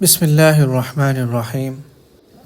বিসমিল্লাহ রহমান রহিম।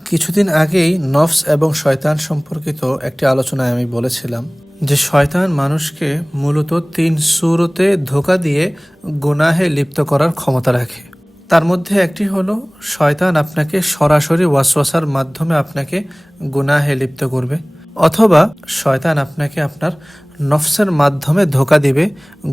কিছুদিন আগেই নফস এবং শয়তান সম্পর্কিত একটি আলোচনায় আমি বলেছিলাম যে শয়তান মানুষকে মূলত তিন সুরতে ধোকা দিয়ে গুনাহে লিপ্ত করার ক্ষমতা রাখে। তার মধ্যে একটি হলো, শয়তান আপনাকে সরাসরি ওয়াসওয়াসার মাধ্যমে আপনাকে গুনাহে লিপ্ত করবে, অথবা শয়তান আপনাকে আপনার নফসের মাধ্যমে ধোকা দিবে,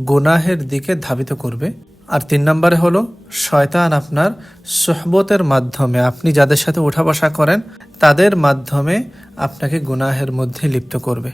গুনাহের দিকে ধাবিত করবে। আর তিন নম্বরে হলো, শয়তান আপনার সোহবতের মাধ্যমে আপনি যাদের সাথে উঠা বসা করেন, তাদের মাধ্যমে আপনাকে গুনাহের মধ্যে লিপ্ত করবে।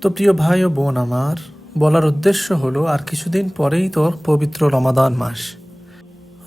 তো প্রিয় ভাই ও বোন আমার, বলার উদ্দেশ্য হলো, আর কিছুদিন পরেই তোর পবিত্র রমাদান মাস।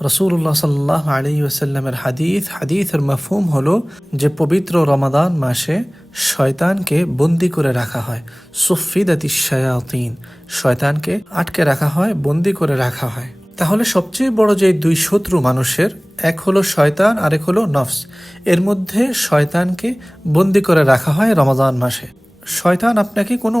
রসুল্লাহ সাল্লাহ আলী ওসাল্লামের হাদিস, হাদিসের মফহুম হলো যে, পবিত্র রমাদান মাসে শয়তানকে বন্দি করে রাখা হয়। সুফিদাতি শায়াতিন। শয়তানকে আটকে রাখা হয়, বন্দি করে রাখা হয়। তাহলে সবচেয়ে বড় যে দুই শত্রু মানুষের, এক হলো শয়তান আর এক হলো নফস। এর মধ্যে শয়তানকে বন্দি করে রাখা হয় রমাদান মাসে। শয়তান আপনাকে কোনো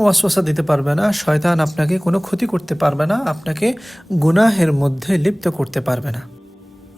ওয়াসওয়াসা দিতে পারবে না, শয়তান আপনাকে কোনো ক্ষতি করতে পারবে না, আপনাকে গুনাহের মধ্যে লিপ্ত করতে পারবে না।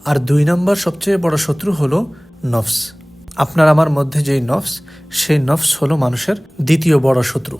আর দুই নম্বর সবচেয়ে বড় শত্রু হলো নফস। আপনার আমার মধ্যে যেই নফস, সেই নফস হলো মানুষের দ্বিতীয় বড় শত্রু।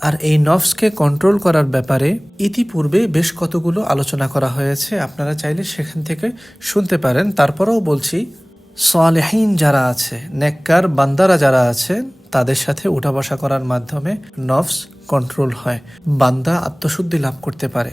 আর এই নফসকে কন্ট্রোল করার ব্যাপারে ইতিপূর্বে বেশ কতগুলো আলোচনা করা হয়েছে। আপনারা চাইলে সেখান থেকে শুনতে পারেন। তারপরেও বলছি, সালেহীন যারা আছে, নেককার বান্দারা যারা আছে, তাদের সাথে উঠা বসা করার মাধ্যমে নফস কন্ট্রোল হয়। বান্দা আত্মশুদ্ধি লাভ করতে পারে।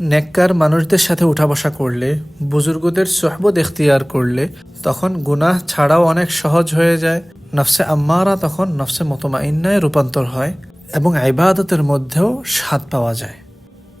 নেককার মানুষদের সাথে উঠা বসা করলে, বুজুর্গদের সোহবত এখতিয়ার করলে তখন গুনাহ ছাড়াও অনেক সহজ হয়ে যায়। নফসে আম্মারা তখন নফসে মতমাইন্নায় রূপান্তর হয় এবং ইবাদতের মধ্যেও স্বাদ পাওয়া যায়।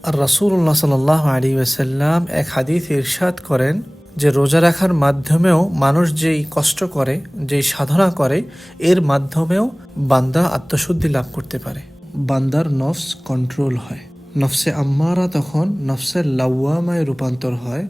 আর রাসূলুল্লাহ সাল্লাহ আলী ওসাল্লাম এক হাদিস ইরশাদ করেন যে রোজা রাখার মাধ্যমেও মানুষ যেই কষ্ট করে, যেই সাধনা করে, এর মাধ্যমেও বান্দা আত্মশুদ্ধি লাভ করতে পারে। বান্দার নফস কন্ট্রোল হয়। নফসে আম্মারা তখন নফসের লাউয়ামায় রূপান্তর হয়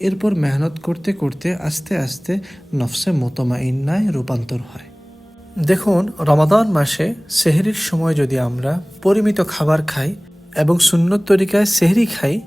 এরপর মেহনত করতে করতে আস্তে আস্তে নফসে মতমাইন্নায় রূপান্তর হয়। দেখুন, রমাদান মাসে সেহরির সময় যদি আমরা পরিমিত খাবার খাই এবং সুন্নত তরিকায় সেহরি খাই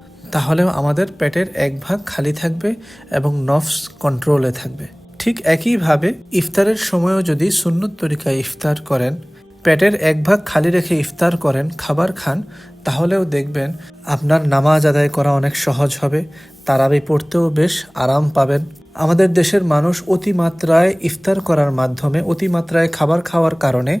তাহলেও আমাদের পেটের এক ভাগ খালি থাকবে এবং নফস কন্ট্রোলে থাকবে। ঠিক একইভাবে ইফতারের সময়ও যদি সুন্নত তরিকায় ইফতার করেন, পেটের এক ভাগ খালি রেখে ইফতার করেন, খাবার খান, তাহলেও দেখবেন আপনার নামাজ আদায় করা অনেক সহজ হবে তারাবি পড়তেও বেশ আরাম পাবেন। আমাদের দেশের মানুষ অতিমাত্রায় ইফতার করার মাধ্যমে অতিমাত্রায় খাবার খাওয়ার কারণে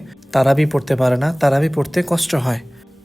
তারাবি পড়তে পারে না, তারাবি পড়তে কষ্ট হয়।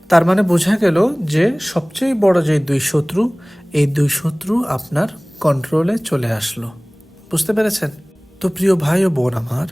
তার মানে বোঝা গেল যে সবচেয়ে বড় যে দুই শত্রু, এই দুই শত্রু আপনার কন্ট্রোলে চলে আসলো। বুঝতে পেরেছেন? তো প্রিয় ভাই ও বোন আমার,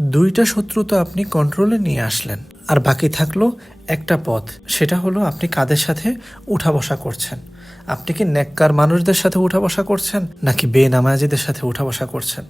দুইটা শত্রু তো আপনি কন্ট্রোলে নিয়ে আসলেন। আর বাকি থাকল একটা পথ, সেটা হলো আপনি কাদের সাথে উঠা বসা করছেন। আপনি কি নেককার মানুষদের সাথে উঠা বসা করছেন, নাকি বেনামাজিদের সাথে উঠা বসা করছেন?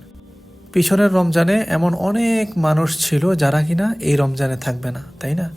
পিছনের রমজানে এমন অনেক মানুষ ছিল যারা কিনা এই রমজানে থাকবে না, তাই না?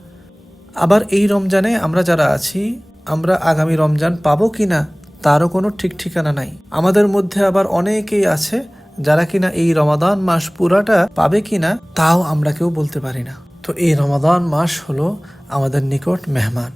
আবার এই রমজানে আমরা যারা আছি, আমরা আগামী রমজান পাবো কি না তারও কোনো ঠিক ঠিকানা নাই। আমাদের মধ্যে আবার অনেকেই আছে যারা কিনা এই রমাদান মাস পুরাটা পাবে কিনা তাও আমরা কেউ বলতে পারি না। তো এই রমাদান মাস হলো আমাদের নিকট মেহমান।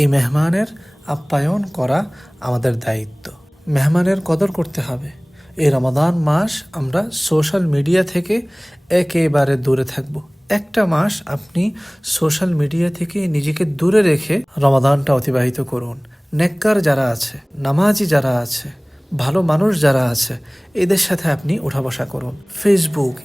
এই মেহমানের আপ্যায়ন করা আমাদের দায়িত্ব। মেহমানের কদর করতে হবে। এই রমাদান মাস আমরা সোশ্যাল মিডিয়া থেকে একেবারে দূরে থাকব। একটা মাস আপনি সোশ্যাল মিডিয়া থেকে নিজেকে দূরে রেখে রমাদানটা অতিবাহিত করুন। নেককার যারা আছে, নামাজি যারা আছে, ভালো মানুষ যারা আছে, এদের সাথে আপনি ওঠা বসা করুন। ফেসবুক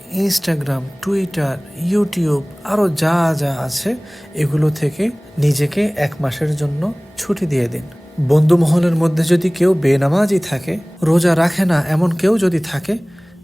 ইনস্টাগ্রাম টুইটার ইউটিউব আরও যা যা আছে, এগুলো থেকে নিজেকে এক মাসের জন্য ছুটি দিয়ে দিন। বন্ধু মহলের মধ্যে যদি কেউ বেনামাজি থাকে, রোজা রাখে না এমন কেউ যদি থাকে,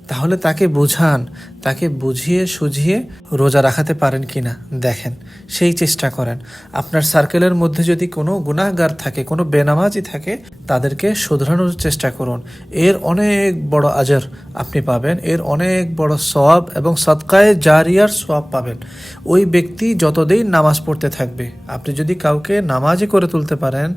তাহলে তাকে বোঝান তাকে বুঝিয়ে সুঝিয়ে রোজা রাখাতে পারেন কিনা, দেখেন। সেই চেষ্টা করেন। আপনার সার্কেলের মধ্যে যদি কোনো গুণাগার থাকে, কোনো বেনামাজি থাকে, তাদেরকে শোধরানোর চেষ্টা করুন। এর অনেক বড় আজর আপনি পাবেন। এর অনেক বড় সওয়াব এবং সৎকায়ে জারিয়ার সব পাবেন। ওই ব্যক্তি যতদিন নামাজ পড়তে থাকবে, আপনি যদি কাউকে নামাজি করে তুলতে পারেন,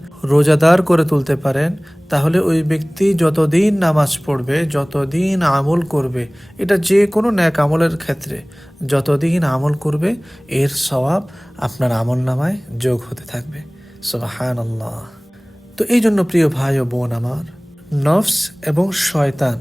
রোজাদার করে তুলতে পারেন, তাহলে ওই ব্যক্তি যতদিন নামাজ পড়বে, যতদিন আমল করবে, এটা যে কোনো ন্যাক আমলের ক্ষেত্রে যতদিন আমল করবে, এর স্বভাব আপনার আমল নামায় যোগ হতে থাকবে। সুবাহান তো এই জন্য প্রিয় ভাই ও বোন আমার, নফস এবং শয়তান,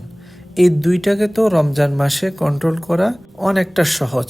এই দুইটাকে তো রমজান মাসে কন্ট্রোল করা অনেকটা সহজ।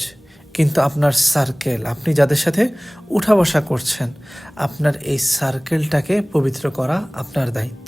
কিন্তু আপনার সার্কেল আপনি যাদের সাথে উঠা বসা করছেন, আপনার এই সার্কেলটাকে পবিত্র করা আপনার দায়িত্ব।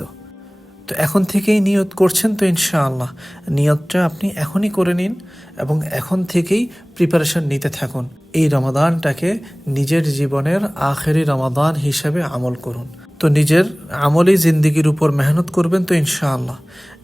তো এখন থেকেই নিয়ত করছেন তো ইনশাআল্লাহ। নিয়তটা আপনি এখনই করে নিন এবং এখন থেকেই প্রিপারেশন নিতে থাকুন। এই রমাদানটাকে নিজের জীবনের আখেরি রমাদান হিসাবে আমল করুন। তো নিজের আমলি জিন্দিগির উপর মেহনত করবেন তো ইনশাআল্লাহ।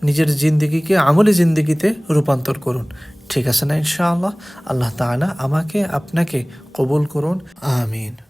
নিজের জিন্দিগিকে আমলি জিন্দিগিতে রূপান্তর করুন। ঠিক আছে না ইনশাআল্লাহ? আল্লাহ তাআলা আমাকে আপনাকে কবুল করুন। আমিন।